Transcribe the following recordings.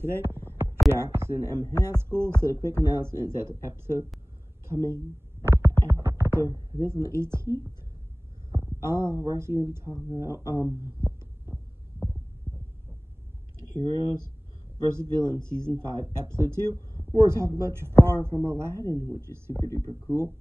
today. Jackson M. Haskell. So the quick announcement is that the episode coming after this on the 18th. Uh, we're actually gonna be talking about um Heroes versus Villains season five, episode two. We're talking about Jafar from Aladdin, which is super duper cool.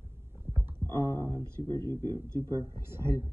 Uh, I'm super duper duper excited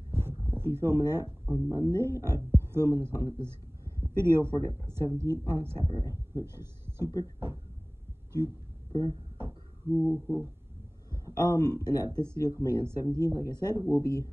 to be filming that on Monday. I'm filming this on this video for the 17th on Saturday, which is super duper cool. Um, and that this video coming in 17th, like I said, will be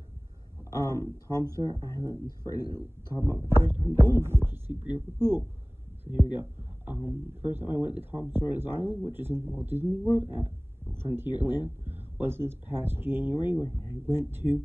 um Tom Sawyer Island for talking about the first time going, which is super duper cool. So here we go. Um, first time I went to Tom Sawyer's Island, which is in Walt Disney World at Frontierland, was this past January when I went to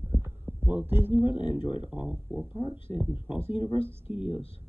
Walt Disney World and enjoyed all four parks and also Universal Studios.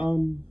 Um,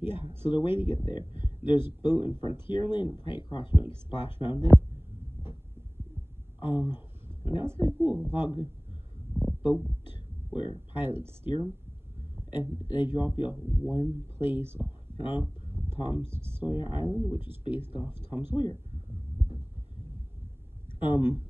yeah, so the way to get there, there's a boat in Frontierland right across from Splash Mountain. Um, and that was kind of cool. Log boat where pilots steer them, and they drop you off one place on Tom Sawyer Island, which is based off Tom Sawyer. Um,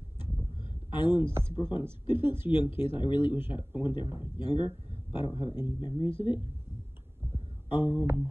Island's super fun. It's good for young kids. I really wish I went there when I was younger, but I don't have any memories of it. Um,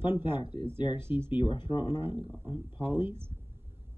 fun fact is there used to be a restaurant on Island Aunt Polly's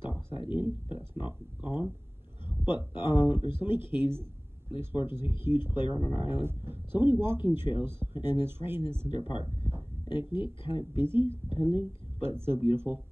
Dockside Inn, but that's not gone. But uh, there's so many caves to explore. There's a huge playground on island. So many walking trails, and it's right in the center part. And it can get kind of busy, depending, but so beautiful.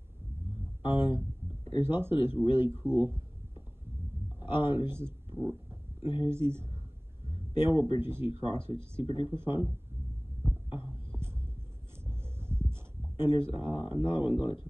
Uh, there's also this really cool uh, there's this, there's these barrel bridges you cross, which is super duper fun. Uh, and there's uh, another one going to,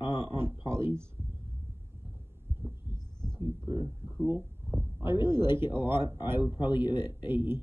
uh, Aunt Polly's. Super cool. I really like it a lot. I would probably give it a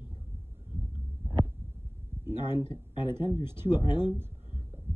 9 out of 10. There's two islands.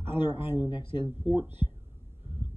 The other island actually has a fort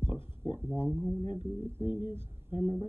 called Fort Langhorn, I believe its name is, I remember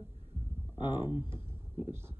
um,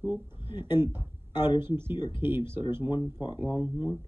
cool. And uh, there's some secret caves. So there's one Langhorn.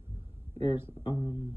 There's um,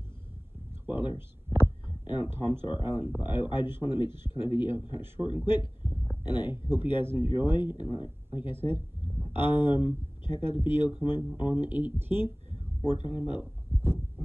well, there's and Tom Sawyer Island. But I, I just want to make this kind of video kind of short and quick, and I hope you guys enjoy. And like, like I said, um, check out the video coming on the 18th. We're talking about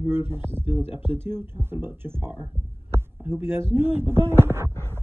Heroes vs. Villains episode two, talking about Jafar. I hope you guys enjoy. Bye bye.